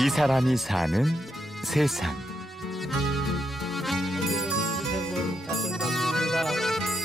이 사람이 사는 세상.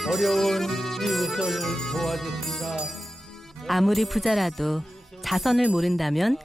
어려운 도와줍니다. 아무리 부자라도 자선을 모른다면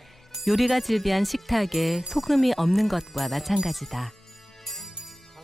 요리가 즐비한 식탁에 소금이 없는 것과 마찬가지다.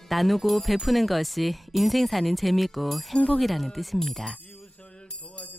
나누고 베푸는 것이 인생 사는 재미고 행복이라는 뜻입니다.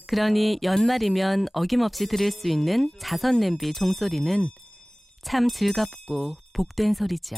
그러니 연말이면 어김없이 들을 수 있는 자선 냄비 종소리는 참 즐겁고 복된 소리죠.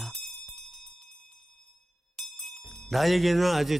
나에게는 아주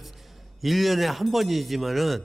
1년에 한 번이지만은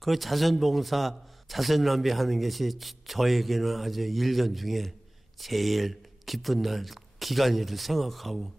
그 자선봉사, 자선남비 하는 것이 저에게는 아주 1년 중에 제일 기쁜 날, 기간이를 생각하고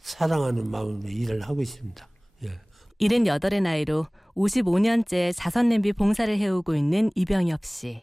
사랑하는 마음으로 일을 하고 있습니다. 예. 78의 나이로 55년째 자선냄비 봉사를 해오고 있는 이병엽 씨.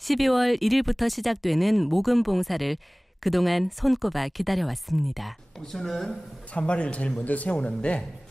12월 1일부터 시작되는 모금 봉사를 그동안 손꼽아 기다려왔습니다. 우선은 산발이를 제일 먼저 세우는데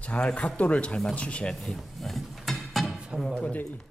잘 각도를 잘 맞추셔야 돼요.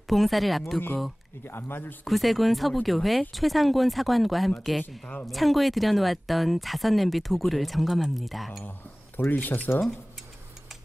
봉사를 앞두고 이게 안 맞을 수도 구세군 서부교회 최상곤 사관과 함께 창고에 들여놓았던 자선 냄비 도구를 점검합니다. 어, 돌리셔서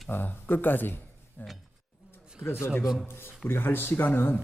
어, 끝까지. 예. 그래서 지금 우리가 할 시간은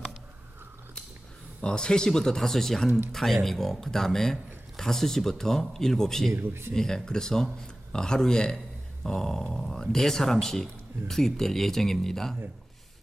어, 3시부터 5시 한 타임이고 그 다음에 5시부터 7시. 예, 그래서 어, 하루에 어, 4사람씩 투입될 예정입니다.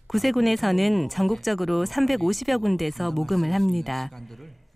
구세군에서는 전국적으로 350여 군데서 모금을 합니다.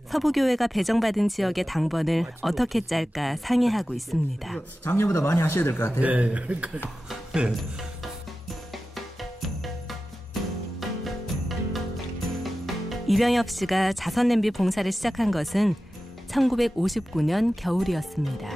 서부교회가 배정받은 지역의 당번을 어떻게 짤까 상의하고 있습니다. 작년보다 많이 하셔야 될 것 같아요. 이병엽 씨가 자선냄비 봉사를 시작한 것은 1959년 겨울이었습니다.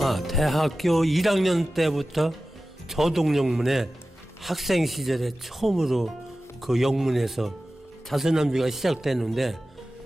아, 대학교 1학년 때부터 저동영문에 학생 시절에 처음으로 그 영문에서 자선남비가 시작됐는데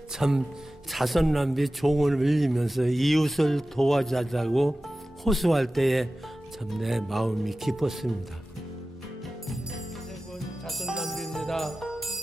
참 자선남비 종을 울리면서 이웃을 도와주자고 호소할 때에 참 내 마음이 기뻤습니다.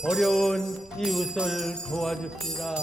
어려운 이웃을 도와줍시다.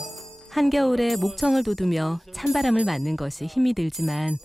한겨울에 목청을 돋우며 찬바람을 맞는 것이 힘이 들지만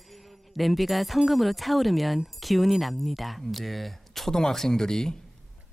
냄비가 성금으로 차오르면 기운이 납니다. 이제 초등학생들이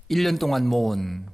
1년 동안 모은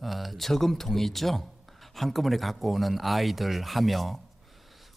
어, 저금통이 있죠. 한꺼번에 갖고 오는 아이들 하며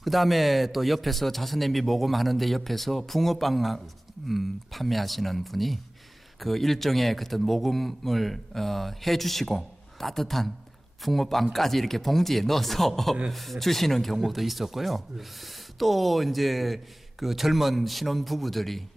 그 다음에 또 옆에서 자선냄비 모금하는데 옆에서 붕어빵 음, 판매하시는 분이 그 일정의 그떤 모금을 어, 해주시고 따뜻한 붕어빵까지 이렇게 봉지에 넣어서 주시는 경우도 있었고요. 또 이제 그 젊은 신혼 부부들이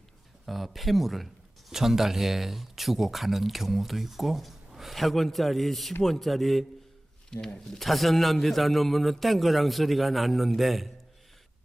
어, 폐물을 전달해 주고 가는 경우도 있고. 100원짜리, 10원짜리 자선남비다 놓으면 땡그랑 소리가 났는데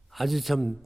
아주 참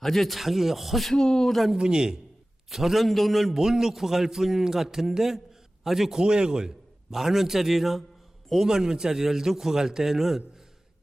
아주 자기 허술한 분이 저런 돈을 못 넣고 갈 분 같은데 아주 고액을 만 원짜리나 5만 원짜리를 넣고 갈 때는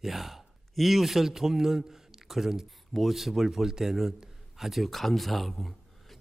야 이웃을 돕는 그런 모습을 볼 때는 아주 감사하고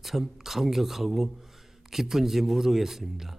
참 감격하고 기쁜지 모르겠습니다.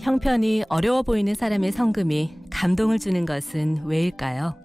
형편이 어려워 보이는 사람의 성금이 감동을 주는 것은 왜일까요?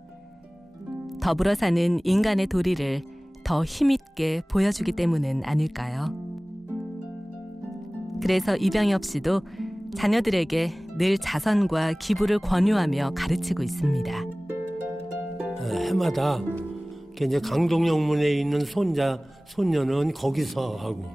더불어 사는 인간의 도리를 더 힘있게 보여주기 때문은 아닐까요? 그래서 이병엽 씨도 자녀들에게 늘 자선과 기부를 권유하며 가르치고 있습니다. 해마다 이제 강동영문에 있는 손자 손녀는 거기서 하고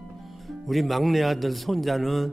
우리 막내 아들 손자는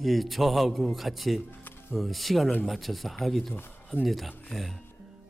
이 저하고 같이 어, 시간을 맞춰서 하기도 합니다. 예.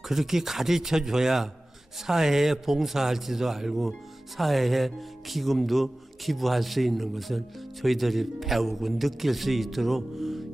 그렇게 가르쳐 줘야 사회에 봉사할 지도 알고 사회에 기금도 기부할 수 있는 것을 저희들이 배우고 느낄 수 있도록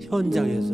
현장에서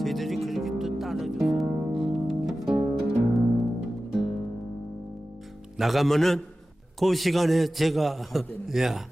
저희들이 그렇게 또 따라줘서 나가면은 그 시간에 제가 야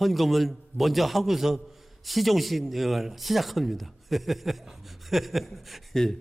헌금을 먼저 하고서 시종신경을 시작합니다. 예.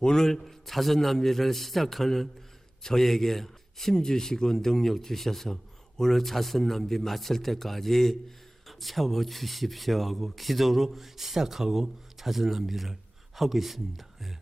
오늘 자선남비를 시작하는 저에게 힘 주시고 능력 주셔서 오늘 자선남비 마칠 때까지 세워 주십시오 하고 기도로 시작하고 자선남비를 하고 있습니다. 예.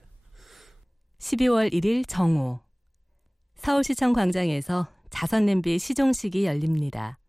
12월 1일 정오 서울시청 광장에서 자선냄비 시종식이 열립니다.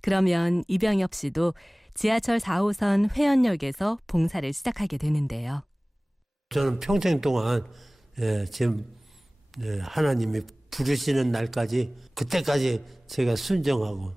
그러면 이병엽 씨도 지하철 4호선 회원역에서 봉사를 시작하게 되는데요. 저는 평생 동안 예, 지금 예, 하나님이 부르시는 날까지 그때까지 제가 순정하고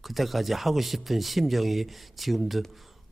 그때까지 하고 싶은 심정이 지금도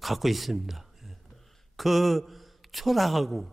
갖고 있습니다. 예. 그 초라하고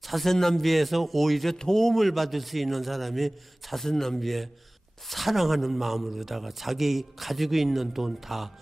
자선남비에서 오히려 도움을 받을 수 있는 사람이 자선남비에 사랑하는 마음으로다가 자기 가지고 있는 돈 다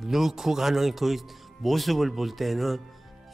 넣고 가는 그 모습을 볼 때는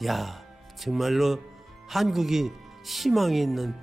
야 정말로 한국이 희망이 있는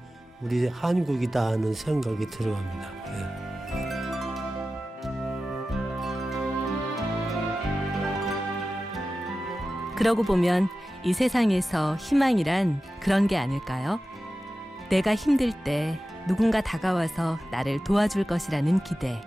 우리 한국이다 하는 생각이 들어갑니다. 예. 그러고 보면 이 세상에서 희망이란 그런 게 아닐까요? 내가 힘들 때 누군가 다가와서 나를 도와줄 것이라는 기대.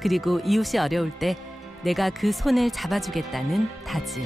그리고 이웃이 어려울 때 내가 그 손을 잡아주겠다는 다짐.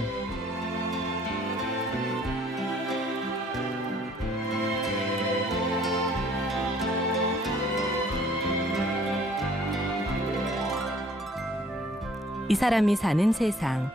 이 사람이 사는 세상.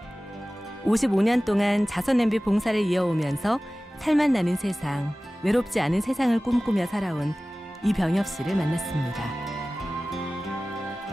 55년 동안 자선 냄비 봉사를 이어오면서 살만 나는 세상, 외롭지 않은 세상을 꿈꾸며 살아온 이병엽 씨를 만났습니다.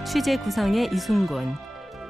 취재 구성의 이순곤,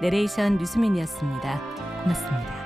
내레이션 류수민이었습니다. 고맙습니다.